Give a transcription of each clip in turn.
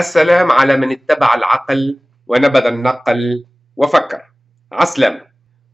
السلام على من اتبع العقل ونبذ النقل وفكر. عسلام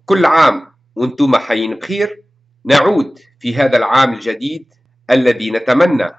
كل عام وأنتم حيين بخير. نعود في هذا العام الجديد الذي نتمنى.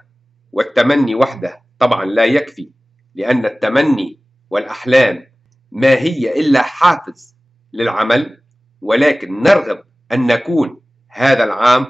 والتمني وحده طبعا لا يكفي لأن التمني والأحلام ما هي إلا حافز للعمل. ولكن نرغب أن نكون هذا العام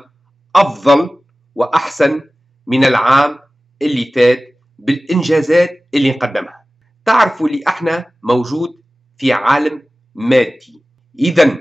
أفضل وأحسن من العام اللي فات بالإنجازات اللي نقدمها. تعرفوا لي أحنا موجود في عالم مادي. إذا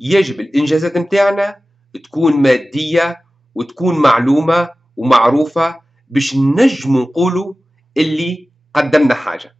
يجب الإنجازات متاعنا تكون مادية وتكون معلومة ومعروفة باش نجم نقولوا اللي قدمنا حاجة.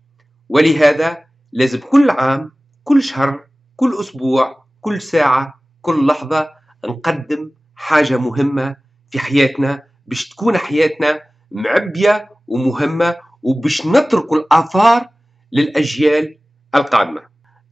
ولهذا لازم كل عام كل شهر كل أسبوع كل ساعة كل لحظة نقدم حاجة مهمة في حياتنا باش تكون حياتنا معبية ومهمة وباش نترك الآثار للأجيال القادمة.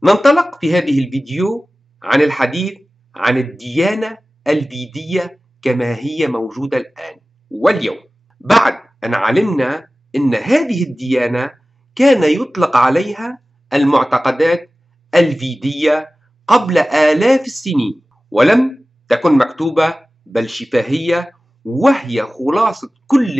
ننطلق في هذه الفيديو عن الحديث عن الديانة الفيدية كما هي موجودة الآن واليوم. بعد أن علمنا أن هذه الديانة كان يطلق عليها المعتقدات الفيدية قبل آلاف السنين ولم تكن مكتوبة بل شفاهية وهي خلاصة كل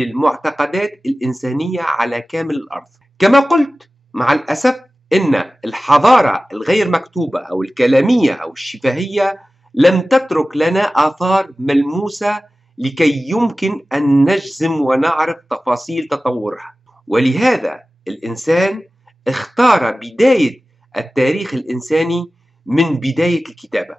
المعتقدات الإنسانية على كامل الأرض. كما قلت مع الأسف إن الحضارة الغير مكتوبة أو الكلامية أو الشفاهية لم تترك لنا آثار ملموسة لكي يمكن أن نجزم ونعرف تفاصيل تطورها. ولهذا الإنسان اختار بداية التاريخ الإنساني من بداية الكتابة.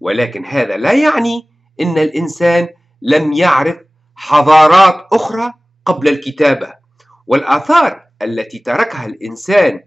ولكن هذا لا يعني أن الإنسان لم يعرف حضارات أخرى قبل الكتابة. والآثار التي تركها الإنسان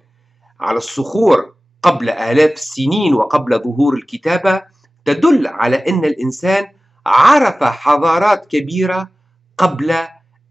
على الصخور قبل آلاف السنين وقبل ظهور الكتابة تدل على أن الإنسان عرف حضارات كبيرة قبل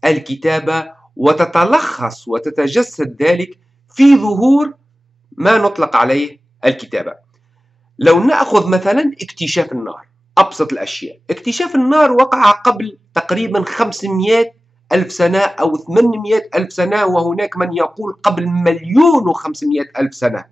الكتابة وتتلخص وتتجسد ذلك في ظهور ما نطلق عليه الكتابة. لو نأخذ مثلا اكتشاف النار. أبسط الأشياء. اكتشاف النار وقع قبل تقريبا 500 ألف سنة أو 800 ألف سنة وهناك من يقول قبل مليون وخمسمائة ألف سنة.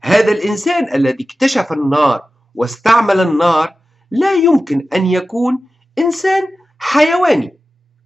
هذا الإنسان الذي اكتشف النار واستعمل النار لا يمكن أن يكون إنسان حيواني.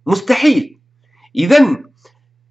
مستحيل. إذا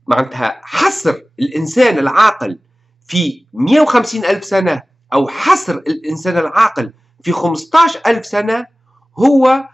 معناتها حصر الإنسان العاقل في 150 ألف سنة أو حصر الإنسان العاقل في 15 ألف سنة هو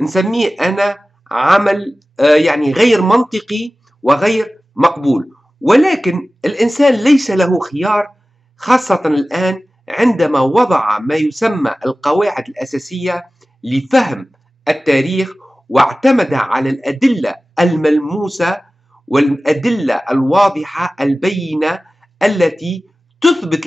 نسميه أنا عمل آه، يعني غير منطقي وغير مقبول. ولكن الإنسان ليس له خيار خاصة الآن عندما وضع ما يسمى القواعد الأساسية لفهم التاريخ واعتمد على الأدلة الملموسة والأدلة الواضحة البينة التي تثبت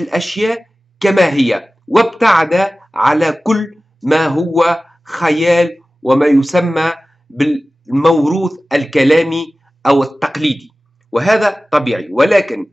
الأشياء كما هي وابتعد على كل ما هو خيال وما يسمى بالموروث الكلامي أو التقليدي. وهذا طبيعي. ولكن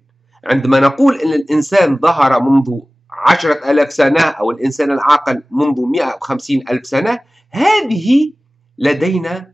عندما نقول أن الإنسان ظهر منذ عشرة ألاف سنة أو الإنسان العاقل منذ مئة وخمسين ألف سنة هذه لدينا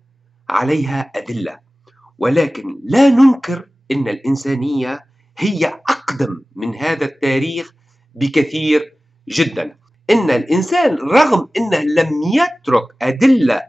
عليها أدلة. ولكن لا ننكر أن الإنسانية هي أقدم من هذا التاريخ بكثير جدا. إن الإنسان رغم أنه لم يترك أدلة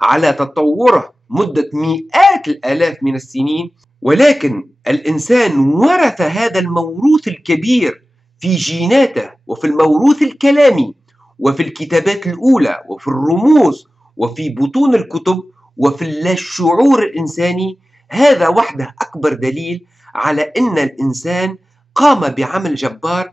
على تطوره مدة مئات الآلاف من السنين ولكن الإنسان ورث هذا الموروث الكبير في جيناته وفي الموروث الكلامي وفي الكتابات الأولى وفي الرموز وفي بطون الكتب وفي الشعور الإنساني هذا وحده أكبر دليل على أن الإنسان قام بعمل جبار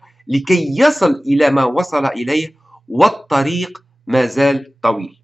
لكي يصل إلى ما وصل إليه والطريق ما زال طويل.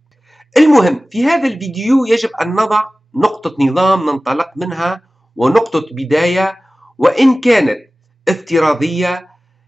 المهم في هذا الفيديو يجب أن نضع نقطة نظام ننطلق منها ونقطة بداية وإن كانت افتراضية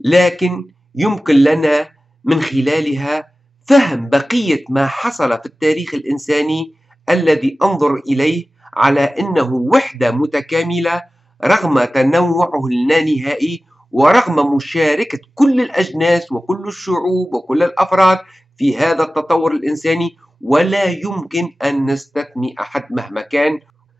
لكن يمكن لنا من خلالها فهم بقية ما حصل في التاريخ الإنساني الذي أنظر إليه على أنه وحدة متكاملة رغم تنوعه اللانهائي ورغم مشاركة كل الأجناس وكل الشعوب وكل الأفراد في هذا التطور الإنساني ولا يمكن أن نستثني أحد مهما كان.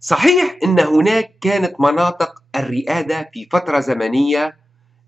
صحيح أن هناك كانت مناطق الرئادة في فترة زمنية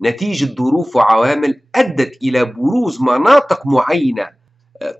نتيجة ظروف وعوامل أدت إلى بروز مناطق معينة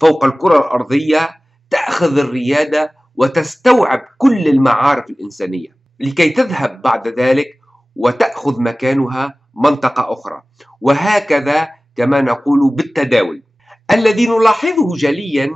فوق الكرة الأرضية تأخذ الريادة وتستوعب كل المعارف الإنسانية. لكي تذهب بعد ذلك وتأخذ مكانها منطقة أخرى. وهكذا كما نقول بالتداول. الذي نلاحظه جليا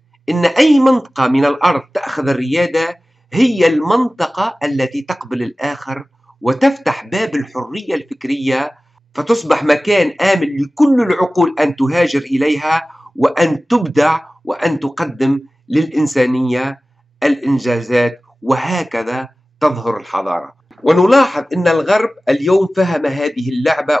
إن أي منطقة من الأرض تأخذ الريادة هي المنطقة التي تقبل الآخر وتفتح باب الحرية الفكرية فتصبح مكان آمن لكل العقول أن تهاجر إليها وأن تبدع وأن تقدم للإنسانية الإنجازات وهكذا تظهر الحضارة. ونلاحظ إن الغرب اليوم فهم هذه اللعبة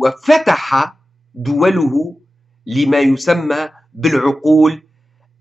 وفتح دوله لما يسمى بالعقول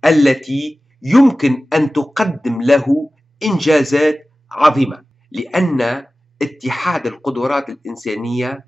التي يمكن أن تقدم له إنجازات عظيمة لأن اتحاد القدرات الإنسانية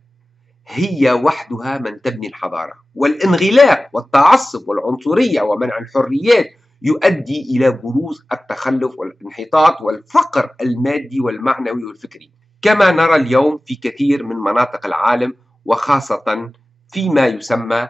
هي وحدها من تبني الحضارة. والانغلاق والتعصب والعنصرية ومنع الحريات يؤدي إلى بروز التخلف والانحطاط والفقر المادي والمعنوي والفكري. كما نرى اليوم في كثير من مناطق العالم وخاصة فيما يسمى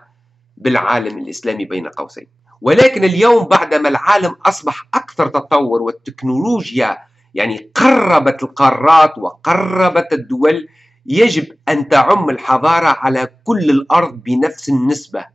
بالعالم الإسلامي بين قوسين. ولكن اليوم بعدما العالم أصبح أكثر تطور والتكنولوجيا يعني قربت القارات وقربت الدول يجب أن تعم الحضارة على كل الأرض بنفس النسبة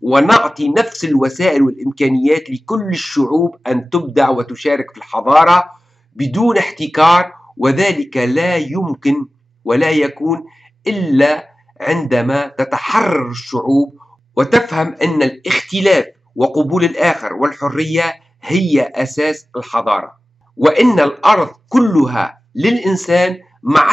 ونعطي نفس الوسائل والإمكانيات لكل الشعوب أن تبدع وتشارك في الحضارة بدون احتكار وذلك لا يمكن ولا يكون إلا عندما تتحرر الشعوب وتفهم أن الاختلاف وقبول الآخر والحرية هي أساس الحضارة وإن الأرض كلها للإنسان مع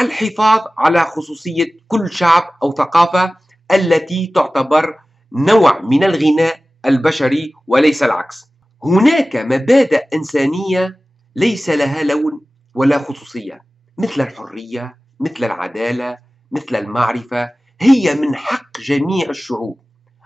الحفاظ على خصوصية كل شعب أو ثقافة التي تعتبر نوع من الغناء البشري وليس العكس. هناك مبادئ إنسانية ليس لها لون ولا خصوصية مثل الحرية مثل العدالة مثل المعرفة هي من حق جميع الشعوب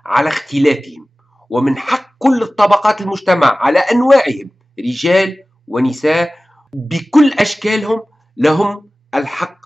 على اختلافهم ومن حق كل الطبقات المجتمع على أنواعهم رجال ونساء بكل أشكالهم لهم الحق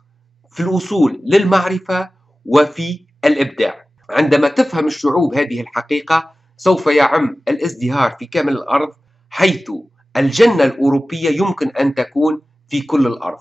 في الوصول للمعرفة وفي الإبداع. عندما تفهم الشعوب هذه الحقيقة سوف يعم الازدهار في كامل الأرض حيث الجنة الأوروبية يمكن أن تكون في كل الأرض.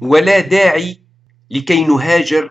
ولا داعي لكي نهاجر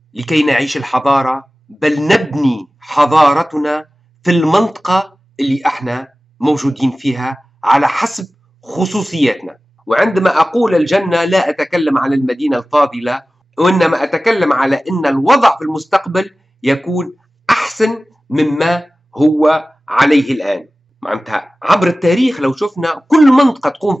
لكي نعيش الحضارة بل نبني حضارتنا في المنطقة اللي إحنا موجودين فيها على حسب خصوصياتنا. وعندما أقول الجنة لا أتكلم على المدينة الفاضلة وإنما أتكلم على أن الوضع في المستقبل يكون أحسن مما هو عليه الآن. معناتها عبر التاريخ لو شفنا كل منطقة تقوم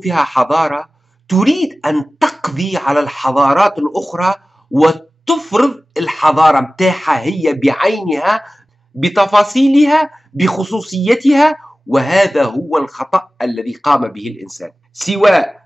فيها حضارة تريد أن تقضي على الحضارات الأخرى وتفرض الحضارة متاعها هي بعينها بتفاصيلها بخصوصيتها وهذا هو الخطأ الذي قام به الإنسان. سواء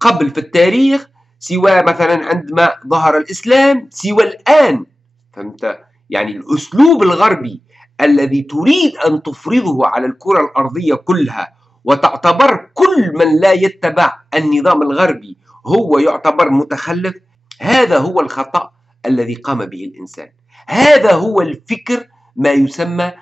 قبل في التاريخ سواء مثلا عندما ظهر الإسلام سوى الآن. فهمت؟ يعني الأسلوب الغربي الذي تريد أن تفرضه على الكرة الأرضية كلها وتعتبر كل من لا يتبع النظام الغربي هو يعتبر متخلف هذا هو الخطأ الذي قام به الإنسان هذا هو الفكر ما يسمى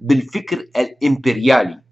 بالفكر الإمبريالي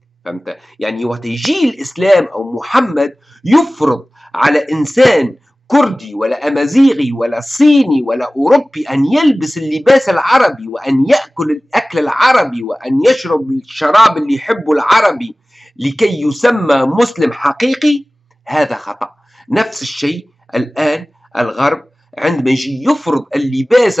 فهمت؟ يعني وقت يجي الإسلام أو محمد يفرض على إنسان كردي ولا أمازيغي ولا صيني ولا أوروبي أن يلبس اللباس العربي وأن يأكل الأكل العربي وأن يشرب الشراب اللي يحبه العربي لكي يسمى مسلم حقيقي هذا خطأ. نفس الشيء الآن الغرب عندما يجي يفرض اللباس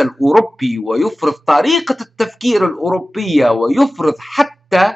الأوروبي ويفرض طريقة التفكير الأوروبية ويفرض حتى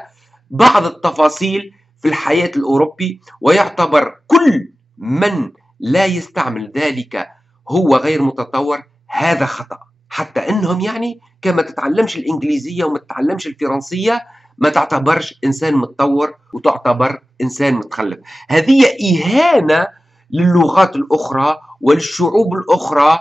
بعض التفاصيل في الحياة الأوروبي ويعتبر كل من لا يستعمل ذلك هو غير متطور هذا خطأ. حتى أنهم يعني كما تتعلمش الإنجليزية وما تتعلمش الفرنسية ما تعتبرش إنسان متطور وتعتبر إنسان متخلف. هذه إهانة للغات الأخرى وللشعوب الأخرى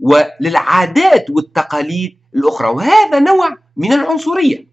وللعادات والتقاليد الأخرى وهذا نوع من العنصرية.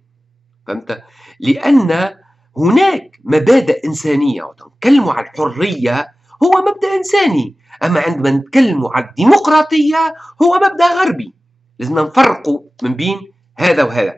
فهمت؟ لأن هناك مبادئ إنسانية وتكلموا عن الحريه هو مبدأ إنساني أما عندما نتكلم عن الديمقراطية هو مبدأ غربي. لازم نفرقوا من بين هذا وهذا.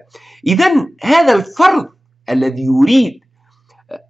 إذا هذا الفرض الذي يريد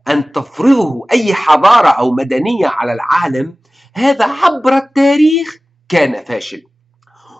أن تفرضه أي حضارة أو مدنية على العالم هذا عبر التاريخ كان فاشل.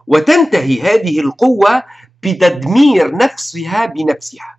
وتنتهي هذه القوة بتدمير نفسها بنفسها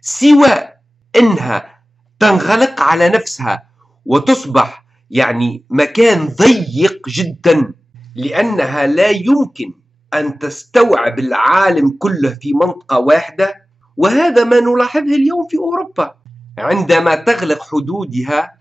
سواء إنها تنغلق على نفسها وتصبح يعني مكان ضيق جدا لأنها لا يمكن أن تستوعب العالم كله في منطقة واحدة وهذا ما نلاحظه اليوم في أوروبا. عندما تغلق حدودها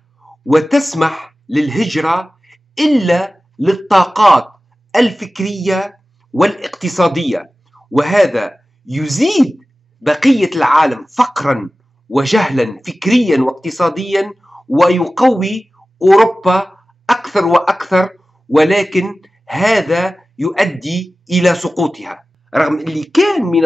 وتسمح للهجرة إلا للطاقات الفكرية والاقتصادية. وهذا يزيد بقية العالم فقرا وجهلا فكريا واقتصاديا ويقوي أوروبا أكثر وأكثر ولكن هذا يؤدي إلى سقوطها. رغم اللي كان من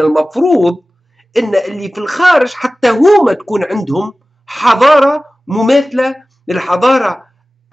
المفروض إن اللي في الخارج حتى هما تكون عندهم حضارة مماثلة للحضارة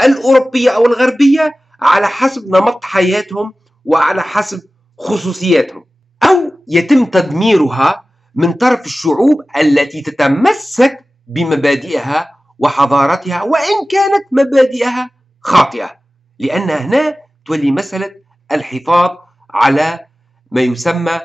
الأوروبية أو الغربية على حسب نمط حياتهم وعلى حسب خصوصياتهم. أو يتم تدميرها من طرف الشعوب التي تتمسك بمبادئها وحضارتها وإن كانت مبادئها خاطئة. لأن هنا تولي مسألة الحفاظ على ما يسمى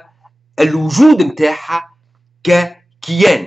الوجود متاعها ككيان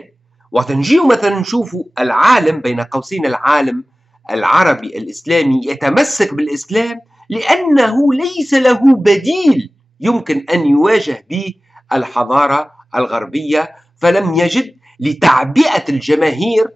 وتنجيو مثلا نشوفوا العالم بين قوسين العالم العربي الإسلامي يتمسك بالإسلام لأنه ليس له بديل يمكن أن يواجه به الحضارة الغربية فلم يجد لتعبئة الجماهير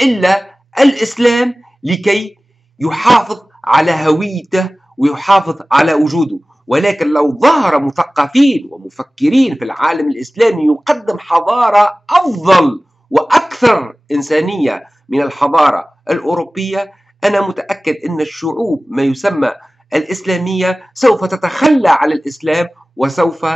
إلا الإسلام لكي يحافظ على هويته ويحافظ على وجوده. ولكن لو ظهر مثقفين ومفكرين في العالم الإسلامي يقدم حضارة أفضل وأكثر إنسانية من الحضارة الأوروبية أنا متأكد أن الشعوب ما يسمى الإسلامية سوف تتخلى على الإسلام وسوف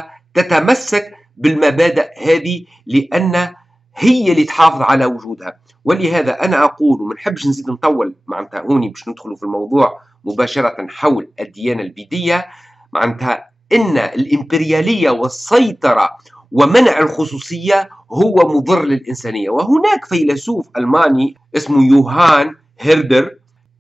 تتمسك بالمبادئ هذه لأن هي اللي تحافظ على وجودها. ولهذا أنا أقول وما نحبش نزيد نطول معناتها هوني باش ندخلوا في الموضوع مباشرة حول الديانة البيدية معناتها إن الإمبريالية والسيطرة ومنع الخصوصية هو مضر للإنسانية. وهناك فيلسوف ألماني اسمه يوهان هيردر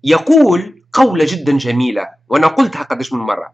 يقول قولة جدا جميلة وأنا قلتها قدش من مرة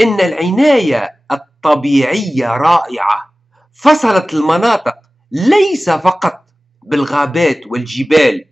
إن العناية الطبيعية رائعة فصلت المناطق ليس فقط بالغابات والجبال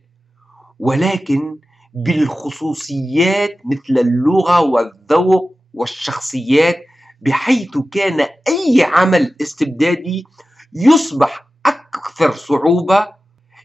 ولكن بالخصوصيات مثل اللغة والذوق والشخصيات بحيث كان أي عمل استبدادي يصبح أكثر صعوبة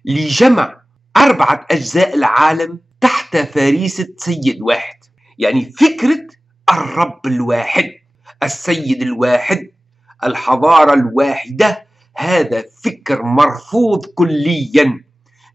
لجمع أربعة أجزاء العالم تحت فريسة سيد واحد. يعني فكرة الرب الواحد السيد الواحد الحضارة الواحدة هذا فكر مرفوض كليا.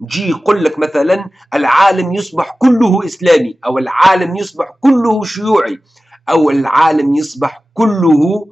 جي يقول لك مثلا العالم يصبح كله إسلامي أو العالم يصبح كله شيوعي أو العالم يصبح كله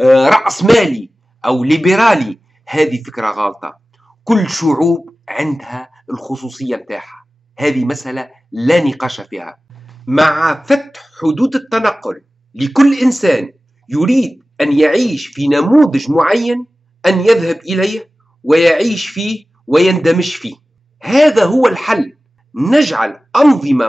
آه، رأس مالي أو ليبرالي. هذه فكرة غلطة. كل شعوب عندها الخصوصية متاعها هذه مسألة لا نقاش فيها. مع فتح حدود التنقل لكل إنسان يريد أن يعيش في نموذج معين أن يذهب إليه ويعيش فيه ويندمج فيه. هذا هو الحل. نجعل أنظمة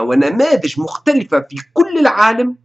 ونماذج مختلفة في كل العالم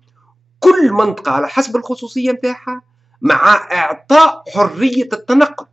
كل منطقة على حسب الخصوصية متاعها مع إعطاء حرية التنقل.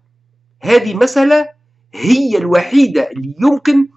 هذه مسألة هي الوحيدة اللي يمكن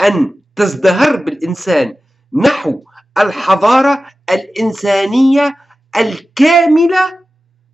أن تزدهر بالإنسان نحو الحضارة الإنسانية الكاملة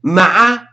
مع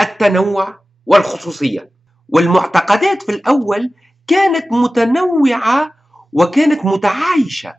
التنوع والخصوصية. والمعتقدات في الأول كانت متنوعة وكانت متعايشة.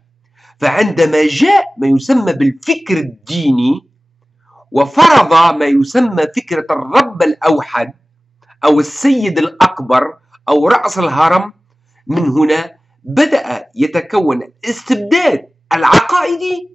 فعندما جاء ما يسمى بالفكر الديني وفرض ما يسمى فكرة الرب الأوحد أو السيد الأكبر أو رأس الهرم من هنا بدأ يتكون الاستبداد العقائدي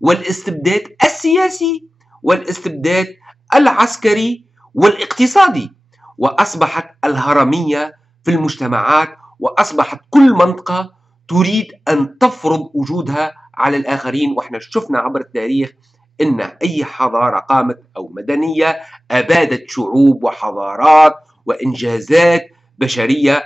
والاستبداد السياسي والاستبداد العسكري والاقتصادي وأصبحت الهرمية في المجتمعات وأصبحت كل منطقة تريد أن تفرض وجودها على الآخرين. وإحنا شفنا عبر التاريخ إن أي حضارة قامت أو مدنية أبادت شعوب وحضارات وإنجازات بشرية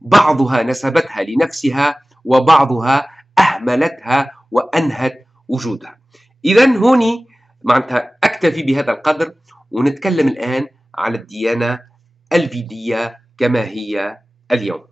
بعضها نسبتها لنفسها وبعضها أهملتها وأنهت وجودها. إذا هوني معناتها أكتفي بهذا القدر ونتكلم الآن على الديانة الفيدية كما هي اليوم.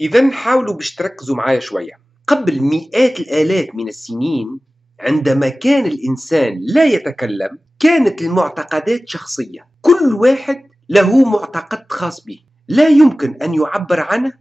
إذا حاولوا باش تركزوا معايا شوية. قبل مئات الآلاف من السنين عندما كان الإنسان لا يتكلم كانت المعتقدات شخصية. كل واحد له معتقد خاص به. لا يمكن أن يعبر عنه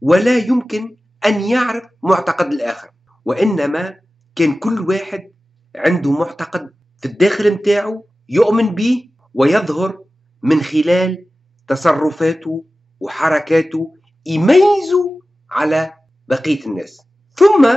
ولا يمكن أن يعرف معتقد الآخر. وإنما كان كل واحد عنده معتقد في الداخل متاعه يؤمن به ويظهر من خلال تصرفاته وحركاته يميزوا على بقية الناس. ثم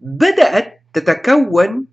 بدأت تتكون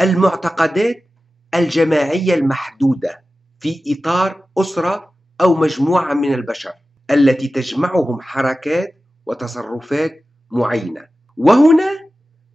المعتقدات الجماعية المحدودة في إطار أسرة أو مجموعة من البشر التي تجمعهم حركات وتصرفات معينة. وهنا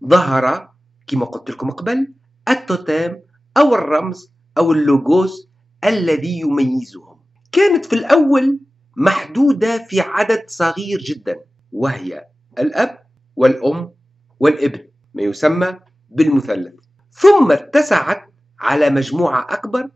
ظهر كما قلت لكم قبل التوتام أو الرمز أو اللوغوس الذي يميزهم. كانت في الأول محدودة في عدد صغير جدا وهي الأب والأم والابن ما يسمى بالمثلث. ثم اتسعت على مجموعة أكبر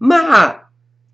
مع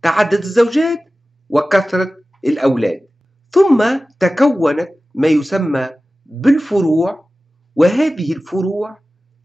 تعدد الزوجات وكثرة الأولاد. ثم تكونت ما يسمى بالفروع وهذه الفروع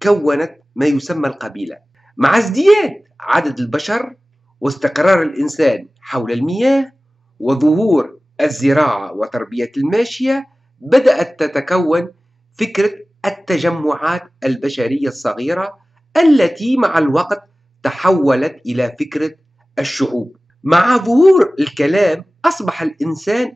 كونت ما يسمى القبيلة. مع ازدياد عدد البشر واستقرار الإنسان حول المياه وظهور الزراعة وتربية الماشية بدأت تتكون فكرة التجمعات البشرية الصغيرة التي مع الوقت تحولت إلى فكرة الشعوب. مع ظهور الكلام أصبح الإنسان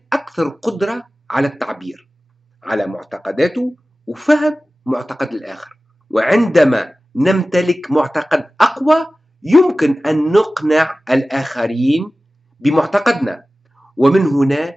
أكثر قدرة على التعبير على معتقداته وفهم معتقد الآخر. وعندما نمتلك معتقد أقوى يمكن أن نقنع الآخرين بمعتقدنا. ومن هنا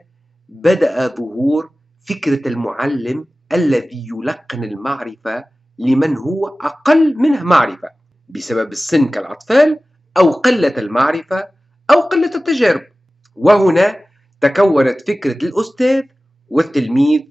بدأ ظهور فكرة المعلم الذي يلقن المعرفة لمن هو أقل منه معرفة بسبب السن كالأطفال أو قلة المعرفة أو قلة التجارب. وهنا تكونت فكرة الأستاذ والتلميذ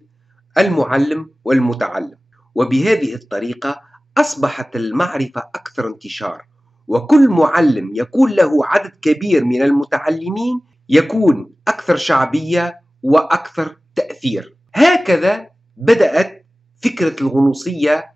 المعلم والمتعلم. وبهذه الطريقة أصبحت المعرفة أكثر انتشار وكل معلم يكون له عدد كبير من المتعلمين يكون أكثر شعبية وأكثر تأثير. هكذا بدأت فكرة الغنوصية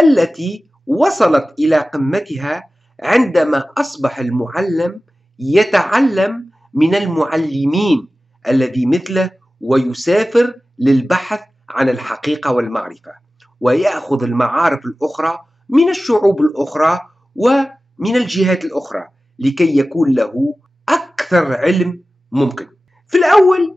التي وصلت إلى قمتها عندما أصبح المعلم يتعلم من المعلمين الذي مثله ويسافر للبحث عن الحقيقة والمعرفة ويأخذ المعارف الأخرى من الشعوب الأخرى ومن الجهات الأخرى لكي يكون له أكثر علم ممكن. في الأول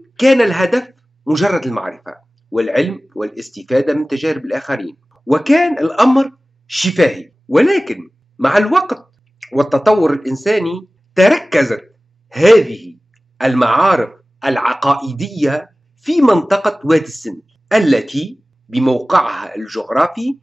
كان الهدف مجرد المعرفة والعلم والاستفادة من تجارب الآخرين وكان الأمر شفاهي. ولكن مع الوقت والتطور الإنساني تركزت هذه المعارف العقائدية في منطقة وادي السند التي بموقعها الجغرافي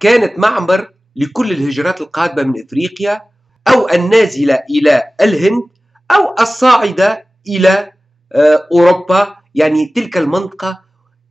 كانت معبر لكل الهجرات القادمة من إفريقيا أو النازلة إلى الهند أو الصاعدة إلى أوروبا يعني تلك المنطقة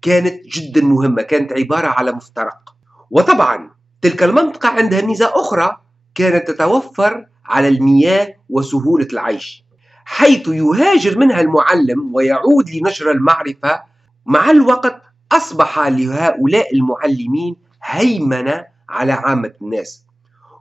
كانت جدا مهمة كانت عبارة على مفترق. وطبعا تلك المنطقة عندها ميزة أخرى كانت تتوفر على المياه وسهولة العيش حيث يهاجر منها المعلم ويعود لنشر المعرفة. مع الوقت أصبح لهؤلاء المعلمين هيمنة على عامة الناس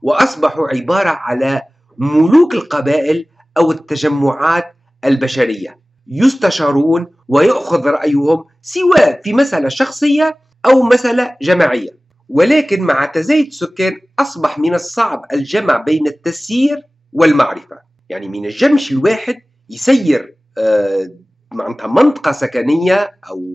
وأصبحوا عبارة على ملوك القبائل أو التجمعات البشرية. يستشارون ويأخذ رأيهم سواء في مسألة شخصية أو مسألة جماعية. ولكن مع تزايد السكان أصبح من الصعب الجمع بين التسيير والمعرفة. يعني من الجمش الواحد يسير آه معناتها منطقة سكنية أو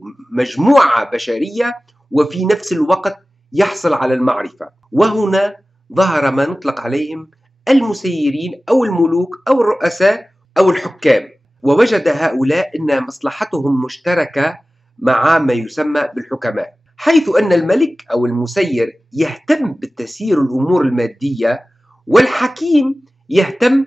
مجموعة بشرية وفي نفس الوقت يحصل على المعرفة. وهنا ظهر ما نطلق عليهم المسيرين أو الملوك أو الرؤساء أو الحكام. ووجد هؤلاء أن مصلحتهم مشتركة مع ما يسمى بالحكماء حيث أن الملك أو المسير يهتم بالتسيير الأمور المادية والحكيم يهتم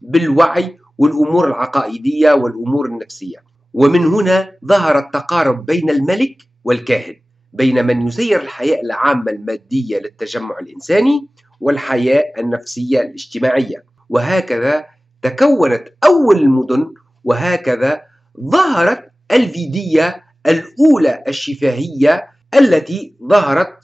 بالوعي والأمور العقائدية والأمور النفسية. ومن هنا ظهر التقارب بين الملك والكاهن بين من يسير الحياة العامة المادية للتجمع الإنساني والحياة النفسية الاجتماعية. وهكذا تكونت أول المدن وهكذا ظهرت الفيدية الأولى الشفاهية التي ظهرت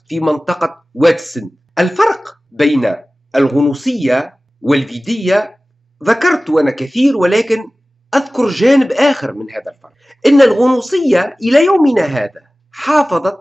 في منطقة واتسن الفرق بين الغنوصية والفيدية ذكرت أنا كثير ولكن أذكر جانب آخر من هذا الفرق. إن الغنوصية إلى يومنا هذا حافظت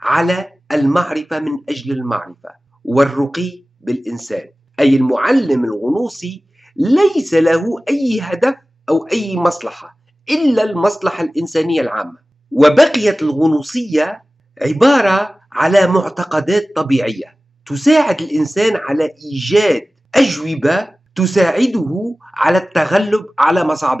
على المعرفة من أجل المعرفة والرقي بالإنسان. أي المعلم الغنوصي ليس له أي هدف أو أي مصلحة إلا المصلحة الإنسانية العامة. وبقيت الغنوصية عبارة على معتقدات طبيعية. تساعد الإنسان على إيجاد أجوبة تساعده على التغلب على مصاعب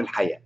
الحياة.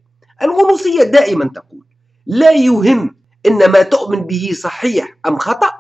الغنوصية دائما تقول لا يهم إن ما تؤمن به صحيح أم خطأ.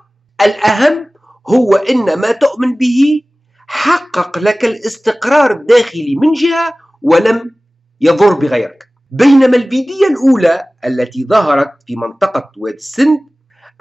الأهم هو إن ما تؤمن به حقق لك الاستقرار الداخلي من جهة ولم يضر بغيرك. بينما الفيدية الأولى التي ظهرت في منطقة واد السند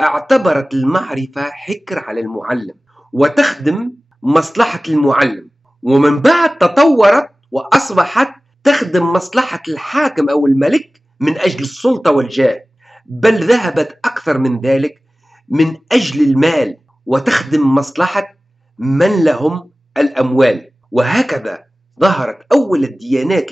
اعتبرت المعرفة حكر على المعلم وتخدم مصلحة المعلم. ومن بعد تطورت وأصبحت تخدم مصلحة الحاكم أو الملك من أجل السلطة والجاه بل ذهبت أكثر من ذلك من أجل المال وتخدم مصلحة من لهم الأموال. وهكذا ظهرت أول الديانات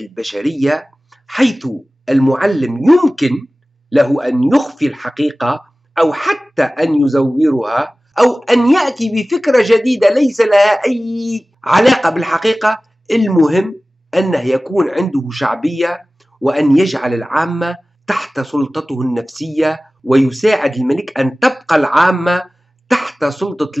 البشرية حيث المعلم يمكن له أن يخفي الحقيقة أو حتى أن يزورها أو أن يأتي بفكرة جديدة ليس لها أي علاقة بالحقيقة. المهم أنه يكون عنده شعبية وأن يجعل العامة تحت سلطته النفسية ويساعد الملك أن تبقى العامة تحت سلطة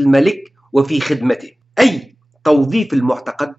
الملك وفي خدمته. أي توظيف المعتقد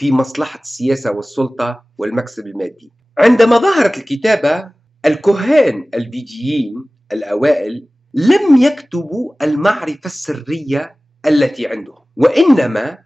في مصلحة السياسة والسلطة والمكسب المادي. عندما ظهرت الكتابة الكهان الفيجيين الأوائل لم يكتبوا المعرفة السرية التي عندهم وإنما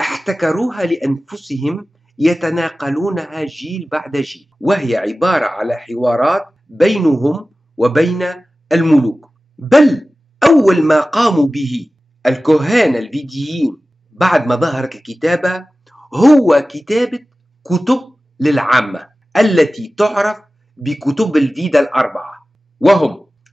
احتكروها لأنفسهم يتناقلونها جيل بعد جيل وهي عبارة على حوارات بينهم وبين الملوك. بل أول ما قاموا به الكهان الفيديين بعد ما ظهرت الكتابة هو كتابة كتب للعامة التي تعرف بكتب الفيدا الأربعة وهم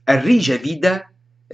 الريجا فيدا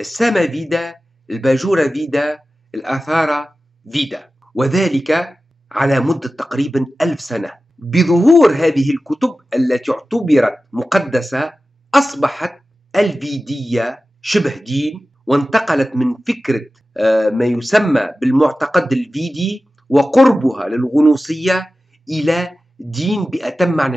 السما فيدا الباجورة فيدا الآثارة فيدا وذلك على مدة تقريبا ألف سنة. بظهور هذه الكتب التي اعتبرت مقدسة أصبحت الفيدية شبه دين وانتقلت من فكرة آه، ما يسمى بالمعتقد الفيدي وقربها للغنوصية إلى دين بأتم معنى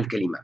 الكلمة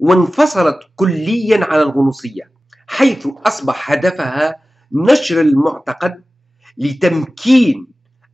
وانفصلت كليا عن الغنوصية حيث أصبح هدفها نشر المعتقد لتمكين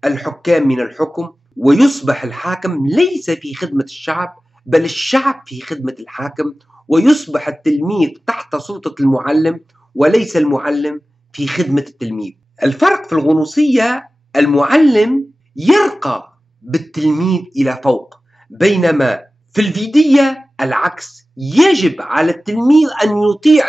الحكام من الحكم ويصبح الحاكم ليس في خدمة الشعب بل الشعب في خدمة الحاكم ويصبح التلميذ تحت سلطة المعلم وليس المعلم في خدمة التلميذ. الفرق في الغنوصية المعلم يرقى بالتلميذ إلى فوق. بينما في الفيدية العكس يجب على التلميذ أن يطيع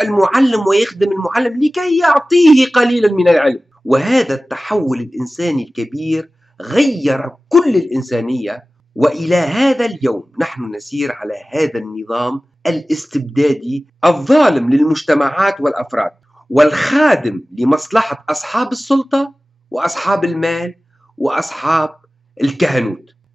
المعلم ويخدم المعلم لكي يعطيه قليلا من العلم. وهذا التحول الإنساني الكبير غير كل الإنسانية. وإلى هذا اليوم نحن نسير على هذا النظام الاستبدادي الظالم للمجتمعات والأفراد والخادم لمصلحة أصحاب السلطة وأصحاب المال وأصحاب الكهنوت.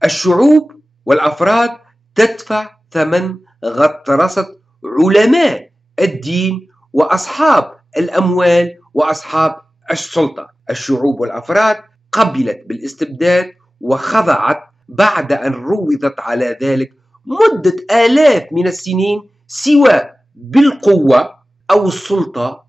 الشعوب والأفراد تدفع ثمن غطرسة علماء الدين وأصحاب الأموال وأصحاب السلطة. الشعوب والأفراد قبلت بالاستبداد وخضعت بعد أن روضت على ذلك مدة آلاف من السنين سواء بالقوة أو السلطة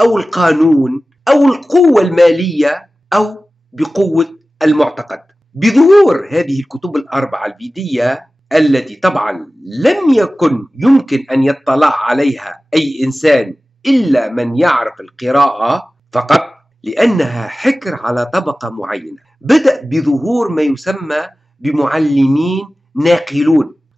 أو القانون أو القوة المالية أو بقوة المعتقد. بظهور هذه الكتب الأربعة الفيدية التي طبعا لم يكن يمكن أن يطلع عليها أي إنسان إلا من يعرف القراءة فقط لأنها حكر على طبقة معينة. بدأ بظهور ما يسمى بمعلمين ناقلون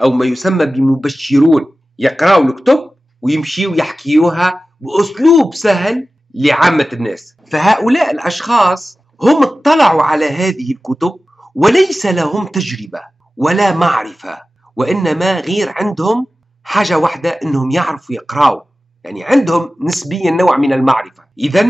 أو ما يسمى بمبشرون يقرأوا الكتب ويمشيوا يحكيوها بأسلوب سهل لعامة الناس. فهؤلاء الأشخاص هم اطلعوا على هذه الكتب وليس لهم تجربة ولا معرفة وإنما غير عندهم حاجة واحدة إنهم يعرفوا يقرأوا. يعني عندهم نسبيا نوع من المعرفة. إذا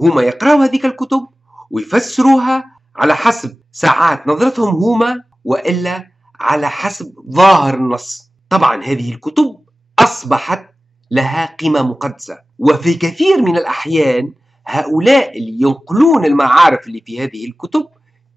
هما يقرأوا هذيك الكتب ويفسروها على حسب ساعات نظرتهم هما وإلا على حسب ظاهر النص. طبعا هذه الكتب أصبحت لها قيمة مقدسة. وفي كثير من الأحيان هؤلاء اللي ينقلون المعارف اللي في هذه الكتب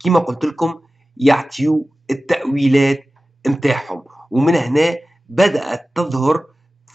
كما قلت لكم يعطيوا التأويلات متاعهم ومن هنا بدأت تظهر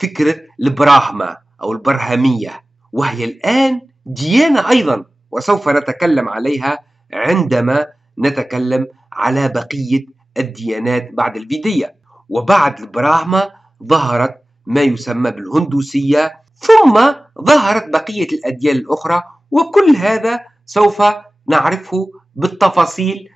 فكرة البراهمة أو البرهمية وهي الآن ديانة أيضا وسوف نتكلم عليها عندما نتكلم على بقية الديانات بعد الفيدية. وبعد البراهمة ظهرت ما يسمى بالهندوسية ثم ظهرت بقية الأديان الأخرى. وكل هذا سوف نعرفه بالتفاصيل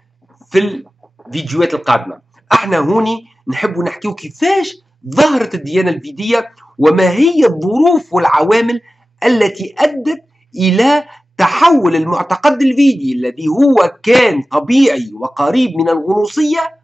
في الفيديوهات القادمة. إحنا هوني نحب نحكيه كيفاش ظهرت الديانة الفيدية وما هي الظروف والعوامل التي أدت إلى تحول المعتقد الفيدي الذي هو كان طبيعي وقريب من الغنوصية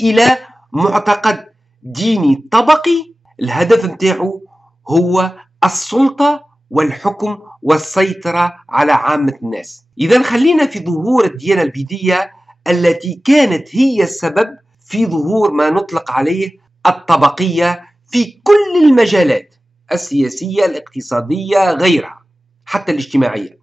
إلى معتقد ديني طبقي. الهدف نتاعو هو السلطة والحكم والسيطرة على عامة الناس. إذا خلينا في ظهور الديانة الفيدية التي كانت هي السبب في ظهور ما نطلق عليه الطبقية في كل المجالات السياسية الاقتصادية غيرها حتى الاجتماعية.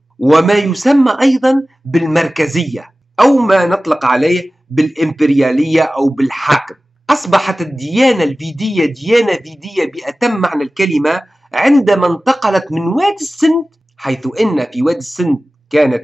وما يسمى أيضا بالمركزية أو ما نطلق عليه بالإمبريالية أو بالحاكم. أصبحت الديانة الفيدية ديانة فيدية بأتم معنى الكلمة عندما انتقلت من وادي السند حيث إن في وادي السند كانت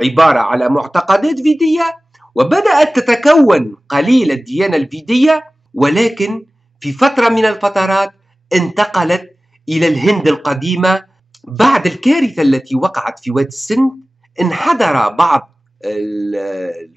عبارة على معتقدات فيدية وبدأت تتكون قليل الديانة الفيدية ولكن في فترة من الفترات انتقلت إلى الهند القديمة. بعد الكارثة التي وقعت في وادي السند انحدر بعض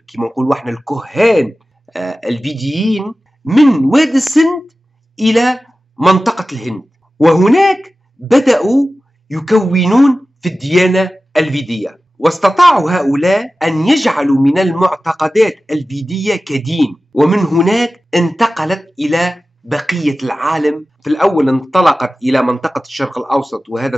كما نقول إحنا الكهان آه، الفيديين من وادي السند إلى منطقة الهند. وهناك بدأوا يكونون في الديانة الفيدية. واستطاعوا هؤلاء أن يجعلوا من المعتقدات الفيدية كدين. ومن هناك انتقلت إلى بقية العالم. في الأول انطلقت إلى منطقة الشرق الأوسط وهذا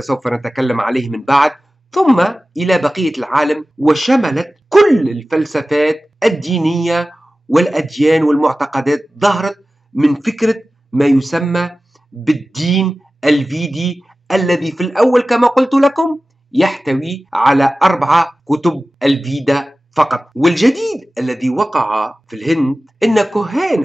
سوف نتكلم عليه من بعد ثم إلى بقية العالم وشملت كل الفلسفات الدينية والأديان والمعتقدات ظهرت من فكرة ما يسمى بالدين الفيدي الذي في الأول كما قلت لكم يحتوي على أربعة كتب الفيدا فقط. والجديد الذي وقع في الهند أن كهان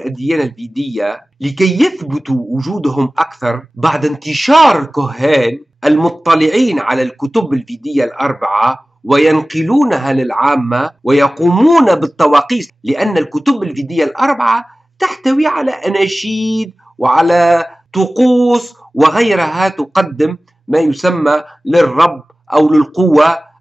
الديانة الفيدية لكي يثبتوا وجودهم أكثر بعد انتشار الكهان المطلعين على الكتب الفيدية الأربعة وينقلونها للعامة ويقومون بالتواقيس لأن الكتب الفيدية الأربعة تحتوي على أناشيد وعلى طقوس وغيرها تقدم ما يسمى للرب أو للقوة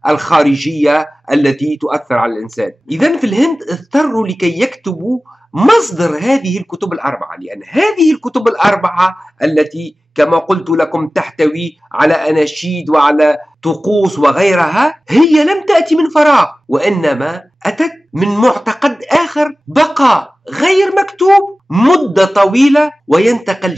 الخارجية التي تؤثر على الإنسان. إذا في الهند اضطروا لكي يكتبوا مصدر هذه الكتب الأربعة لأن هذه الكتب الأربعة التي كما قلت لكم تحتوي على أناشيد وعلى طقوس وغيرها هي لم تأتي من فراغ وإنما أتت من معتقد آخر بقى غير مكتوب مدة طويلة وينتقل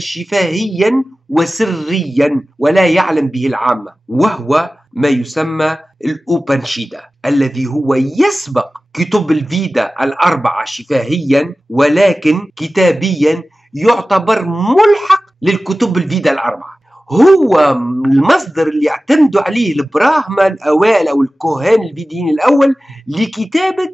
شفاهيا وسريا ولا يعلم به العامة وهو ما يسمى الأوبنشيدا الذي هو يسبق كتب الفيدا الأربعة شفاهيا ولكن كتابيا يعتبر ملحق للكتب الفيدا الأربعة. هو المصدر اللي اعتمدوا عليه البراهما الأوائل أو الكهان الفيديين الأول لكتابة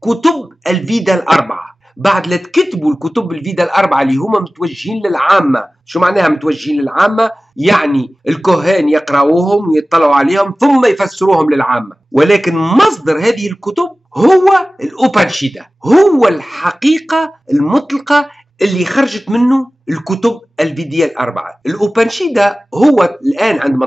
كتب الفيدا الأربعة. بعد لا تكتبوا الكتب الفيدا الأربعة اللي هما متوجهين للعامة. شو معناها متوجهين للعامة؟ يعني الكهان يقرأوهم ويطلعوا عليهم ثم يفسروهم للعامة. ولكن مصدر هذه الكتب هو الأوبانشيدا هو الحقيقة المطلقة اللي خرجت منه الكتب الفيدية الأربعة. الأوبانشيدا هو الآن عندما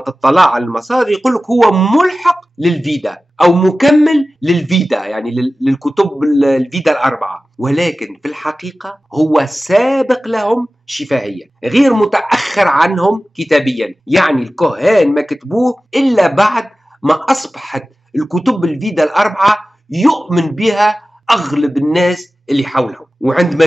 تطلع على المصادر يقول لك هو ملحق للفيدا أو مكمل للفيدا يعني للكتب الفيدا الأربعة. ولكن في الحقيقة هو سابق لهم شفاهيا غير متأخر عنهم كتابيا. يعني الكهان ما كتبوه إلا بعد ما أصبحت الكتب الفيدا الأربعة يؤمن بها أغلب الناس اللي حولهم وعندما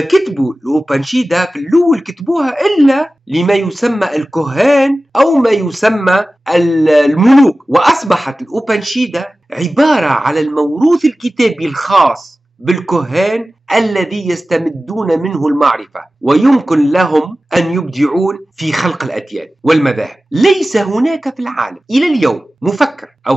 كتبوا الأوبانشيدا في الأول كتبوها إلا لما يسمى الكهان أو ما يسمى الملوك. وأصبحت الأوبانشيدا عبارة على الموروث الكتابي الخاص. بالكهان الذي يستمدون منه المعرفة ويمكن لهم أن يبدعون في خلق الأديان والمذاهب. ليس هناك في العالم إلى اليوم مفكر أو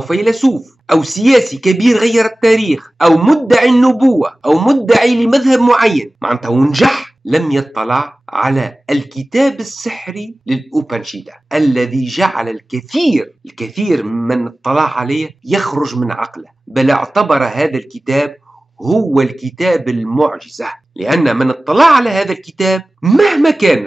فيلسوف أو سياسي كبير غير التاريخ أو مدعي النبوة أو مدعي لمذهب معين معناتها ونجح لم يطلع على الكتاب السحري للأوبانشيدا الذي جعل الكثير الكثير من اطلع عليه يخرج من عقله. بل اعتبر هذا الكتاب هو الكتاب المعجزة لأن من اطلع على هذا الكتاب مهما كان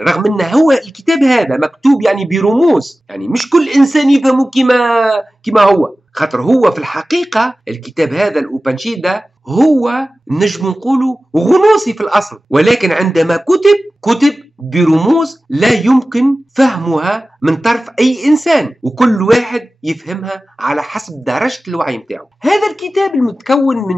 رغم أن هو الكتاب هذا مكتوب يعني برموز يعني مش كل إنسان يفهمه كما, كما هو. خاطر هو في الحقيقة الكتاب هذا الأوبانشيدا هو نجم نقولوا غنوصي في الأصل. ولكن عندما كتب كتب برموز لا يمكن فهمها من طرف أي إنسان وكل واحد يفهمها على حسب درجة الوعي متاعه. هذا الكتاب المتكون من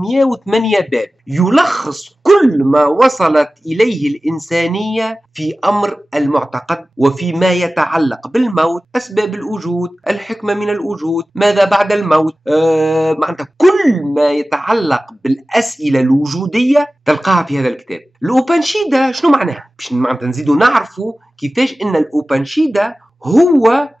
108 باب يلخص كل ما وصلت إليه الإنسانية في أمر المعتقد وفيما يتعلق بالموت أسباب الوجود الحكمة من الوجود ماذا بعد الموت. آه معناتها كل ما يتعلق بالأسئلة الوجودية تلقاها في هذا الكتاب. الأوبانشيدا شنو معناها؟ باش معناتها نزيدوا نعرفوا كيفاش إن الأوبانشيدا هو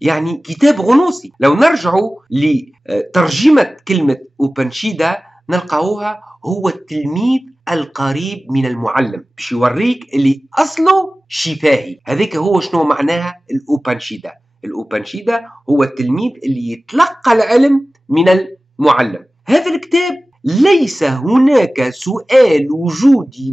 يعني كتاب غنوصي. لو نرجعوا لترجمة كلمة أوبانشيدا نلقاوها هو التلميذ القريب من المعلم باش يوريك اللي أصله شفاهي. هذيك هو شنو معناها الأوبانشيدا. الأوبانشيدا هو التلميذ اللي يتلقى العلم من المعلم. هذا الكتاب ليس هناك سؤال وجودي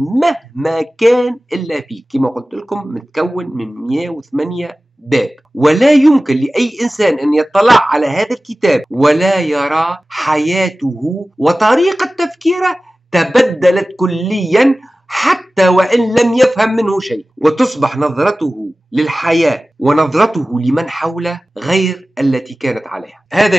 مهما كان إلا فيه. كما قلت لكم متكون من 108 باب. ولا يمكن لأي إنسان أن يطلع على هذا الكتاب ولا يرى حياته وطريقة تفكيره تبدلت كليا حتى وإن لم يفهم منه شيء. وتصبح نظرته للحياة ونظرته لمن حوله غير التي كانت عليها. هذا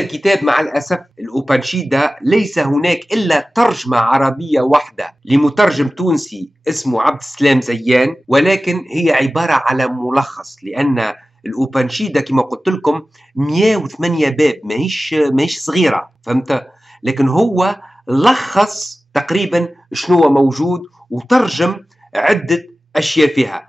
الكتاب مع الأسف الأوبانشيدا ليس هناك إلا ترجمة عربية واحدة لمترجم تونسي اسمه عبد السلام زيان ولكن هي عبارة على ملخص لأن الأوبانشيدا كما قلت لكم 108 باب ماهيش ماهيش صغيرة فهمت؟ لكن هو لخص تقريبا شنو موجود وترجم عدة أشياء فيها.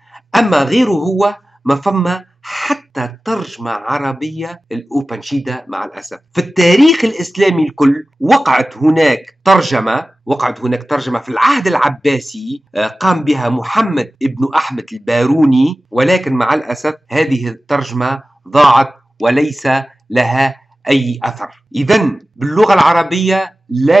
أما غيره هو ما فما حتى ترجمة عربية الأوبنشيدا مع الأسف. في التاريخ الإسلامي الكل وقعت هناك ترجمة وقعت هناك ترجمة في العهد العباسي آه، قام بها محمد ابن أحمد الباروني ولكن مع الأسف هذه الترجمة ضاعت وليس لها أي أثر. إذا باللغة العربية لا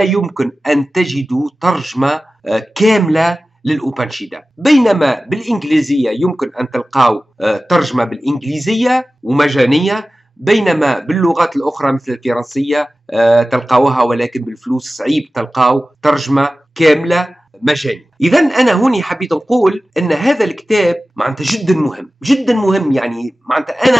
يمكن أن تجدوا ترجمة آه، كاملة للأوبانشيدا. بينما بالإنجليزية يمكن أن تلقاو آه، ترجمة بالإنجليزية ومجانية بينما باللغات الأخرى مثل الفرنسية آه، تلقاوها ولكن بالفلوس صعيب تلقاو ترجمة كاملة مجاني. اذا أنا هوني حبيت نقول إن هذا الكتاب معناتها جدا مهم. جدا مهم يعني معناتها أنا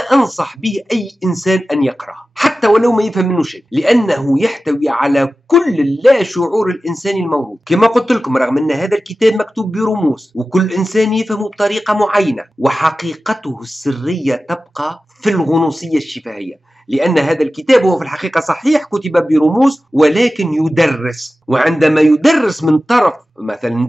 أنصح به أي إنسان أن يقراه حتى ولو ما يفهم منه شيء. لأنه يحتوي على كل اللا شعور الانساني الموجود كما قلت لكم رغم إن هذا الكتاب مكتوب برموز وكل إنسان يفهمه بطريقة معينة وحقيقته السرية تبقى في الغنوصية الشفهية. لأن هذا الكتاب هو في الحقيقة صحيح كتب برموز ولكن يدرس. وعندما يدرس من طرف مثلا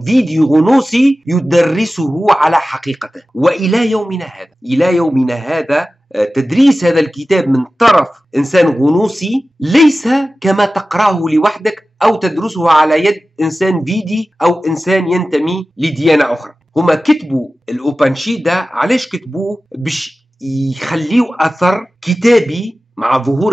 فيديو غنوصي يدرسه على حقيقته. وإلى يومنا هذا إلى يومنا هذا آه، تدريس هذا الكتاب من طرف إنسان غنوصي ليس كما تقرأه لوحدك أو تدرسه على يد إنسان فيدي أو إنسان ينتمي لديانة أخرى. هما كتبوا الأوبانشيدا. علاش كتبوه؟ باش يخليوا أثر كتابي مع ظهور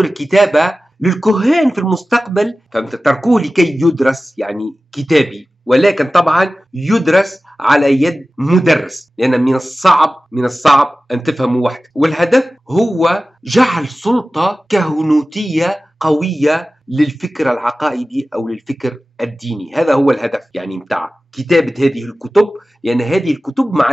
الكتابة للكهان في المستقبل تركوه لكي يدرس يعني كتابي ولكن طبعا يدرس على يد مدرس لأن من الصعب من الصعب أن تفهموا وحدك. والهدف هو جعل سلطة كهنوتية قوية للفكر العقائدي أو للفكر الديني. هذا هو الهدف يعني متاع كتابة هذه الكتب لأن هذه الكتب مع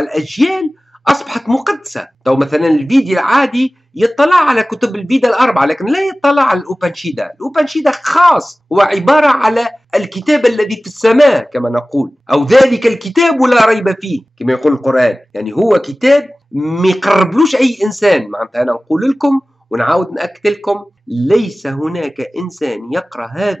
الأجيال أصبحت مقدسة. تو مثلا الفيدي العادي يطلع على كتب الفيدا الأربعة لكن لا يطلع على الأوبانشيدا الأوبانشيدا خاص هو عبارة على الكتاب الذي في السماء كما نقول. أو ذلك الكتاب لا ريب فيه كما يقول القرآن. يعني هو كتاب ما يقربلوش أي إنسان. معناتها أنا نقول لكم ونعاود نأكد لكم ليس هناك إنسان يقرأ هذا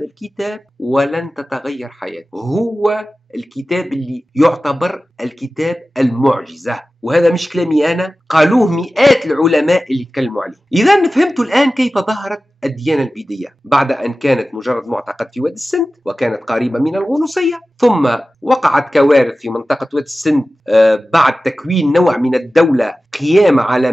الكتاب ولن تتغير حياته. هو الكتاب اللي يعتبر الكتاب المعجزة. وهذا مش كلامي أنا قالوه مئات العلماء اللي تكلموا عليه. إذا فهمتوا الآن كيف ظهرت الديانة البيدية. بعد أن كانت مجرد معتقد في واد السند وكانت قريبة من الغنوصية ثم وقعت كوارث في منطقة واد السند آه، بعد تكوين نوع من الدولة قيام على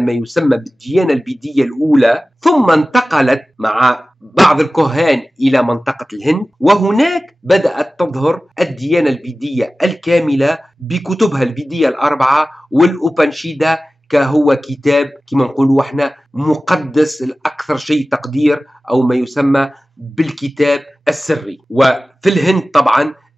ما يسمى بالديانة البيدية الأولى ثم انتقلت مع بعض الكهان إلى منطقة الهند وهناك بدأت تظهر الديانة البيدية الكاملة بكتبها البيدية الأربعة والأوبانشيدا كهو كتاب كما نقولوا إحنا مقدس الأكثر شيء تقدير أو ما يسمى بالكتاب السري. وفي الهند طبعا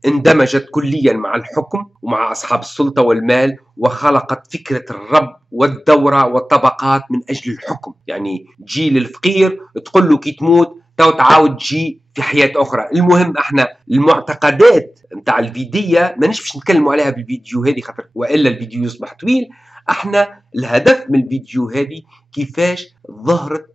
اندمجت كليا مع الحكم ومع أصحاب السلطة والمال وخلقت فكرة الرب والدورة والطبقات من أجل الحكم. يعني جيل الفقير تقول له كي تموت تو تعاود تجي في حياة أخرى. المهم إحنا المعتقدات نتاع الفيدية ما باش نتكلموا عليها بالفيديو هذه خاطر وإلا الفيديو يصبح طويل. إحنا الهدف من الفيديو هذه كيفاش ظهرت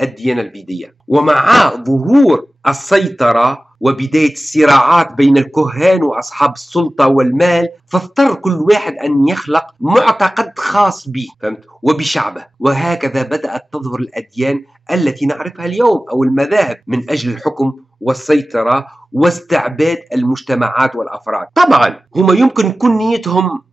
الديانة الفيدية. ومع ظهور السيطرة وبداية الصراعات بين الكهان وأصحاب السلطة والمال فاضطر كل واحد أن يخلق معتقد خاص به فهمت؟ وبشعبه. وهكذا بدأت تظهر الأديان التي نعرفها اليوم أو المذاهب من أجل الحكم والسيطرة واستعباد المجتمعات والأفراد. طبعا هما يمكن يكون نيتهم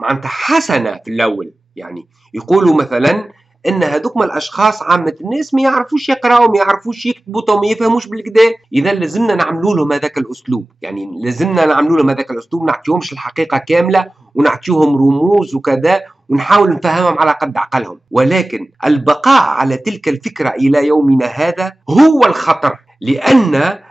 معناتها حسنة في الأول يعني يقولوا مثلا إن هذوك الأشخاص عامة الناس ما يعرفوش يقراوا ما يعرفوش يكتبوا ما يفهموش بالكدا. إذا لازمنا نعملوا لهم هذاك الأسلوب. يعني لازمنا نعملوا لهم هذاك الأسلوب نعطيهمش الحقيقة كاملة ونعطيهم رموز وكذا ونحاول نفهمهم على قد عقلهم. ولكن البقاء على تلك الفكرة إلى يومنا هذا هو الخطر لأن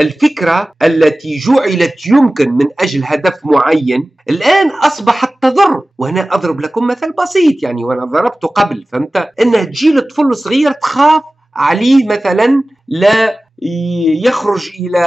الفكرة التي جعلت يمكن من أجل هدف معين الآن أصبحت تضر وهنا أضرب لكم مثل بسيط يعني وأنا ضربته قبل فهمت؟ أنه تجي لطفل صغير تخاف عليه مثلا لا يخرج إلى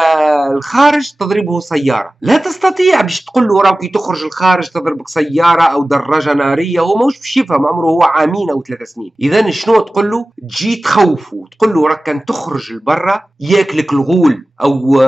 الخارج تضربه سيارة. لا تستطيع باش تقول له راكي تخرج الخارج تضربك سيارة أو دراجة نارية هو ماهوش باش يفهم عمره هو عامين أو ثلاث سنين. اذا شنو تقول له؟ تجي تخوفه تقول له راك كان تخرج لبرا ياكلك الغول أو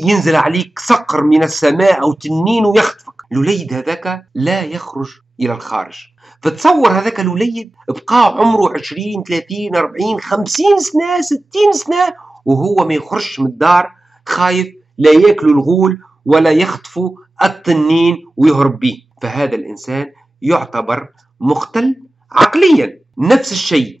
ينزل عليك صقر من السماء أو تنين ويخطفك. الوليد هذاك لا يخرج إلى الخارج. فتصور هذاك الوليد بقى عمره 20 30 40 50 سنة 60 سنة وهو ما يخرجش من الدار خايف لا ياكلوا الغول ولا يخطفوا التنين ويهرب به فهذا الإنسان يعتبر مختل عقليا نفس الشيء.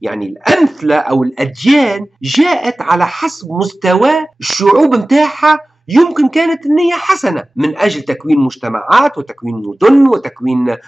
يعني الأمثلة أو الأديان جاءت على حسب مستوى الشعوب متاعها يمكن كانت النية حسنة. من أجل تكوين مجتمعات وتكوين مدن وتكوين آه،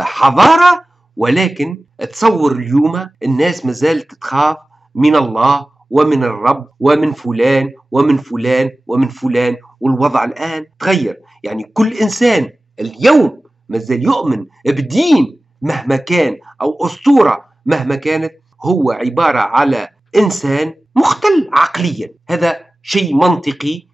حضارة ولكن تصور اليوم الناس مازالت تخاف من الله ومن الرب ومن فلان ومن فلان ومن فلان والوضع الآن تغير. يعني كل إنسان اليوم مازال يؤمن بدين مهما كان أو أسطورة مهما كانت هو عبارة على إنسان مختل عقليا. هذا شيء منطقي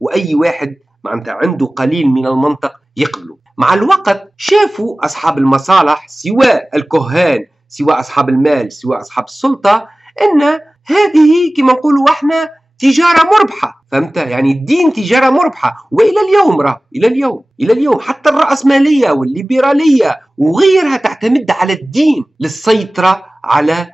وأي واحد معناتها عنده قليل من المنطق يقبله. مع الوقت شافوا أصحاب المصالح سواء الكهان سواء أصحاب المال سواء أصحاب السلطة أن هذه كما نقولوا إحنا تجارة مربحة فهمت؟ يعني الدين تجارة مربحة وإلى اليوم راه إلى اليوم إلى اليوم. حتى الرأسمالية والليبرالية وغيرها تعتمد على الدين للسيطرة على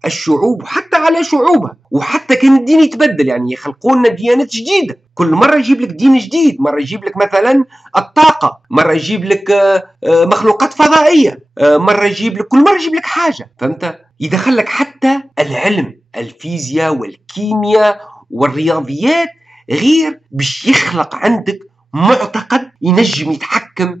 الشعوب وحتى على شعوبها وحتى كان الدين يتبدل. يعني يخلقوا لنا ديانات جديدة. كل مرة يجيب لك دين جديد. مرة يجيب لك مثلا الطاقة. مرة يجيب لك آه، آه، مخلوقات فضائية. آه، مرة يجيب لك كل مرة يجيب لك حاجة. فهمت؟ يدخل لك حتى العلم الفيزياء والكيمياء والرياضيات غير باش يخلق عندك معتقد ينجم يتحكم تحكم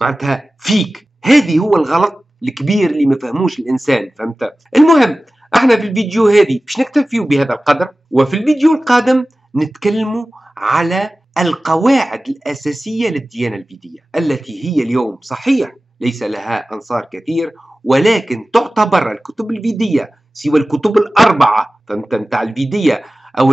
معناتها فيك. هذه هو الغلط الكبير اللي ما فهموش الإنسان. فهمت؟ المهم إحنا في الفيديو هذه باش نكتفيو بهذا القدر وفي الفيديو القادم نتكلموا على القواعد الأساسية للديانة الفيدية التي هي اليوم صحيح ليس لها أنصار كثير ولكن تعتبر الكتب الفيدية سوى الكتب الأربعة فهمت؟ الفيدية. أو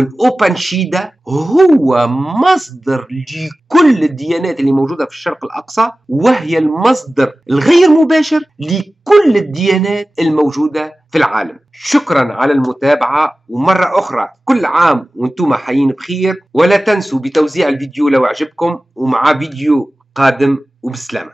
الأوبانشيدا هو مصدر لكل الديانات اللي موجودة في الشرق الأقصى وهي المصدر الغير مباشر لكل الديانات الموجودة في العالم. شكرا على المتابعة ومرة أخرى كل عام وأنتم حيين بخير ولا تنسوا بتوزيع الفيديو لو عجبكم ومع فيديو قادم وبسلامة.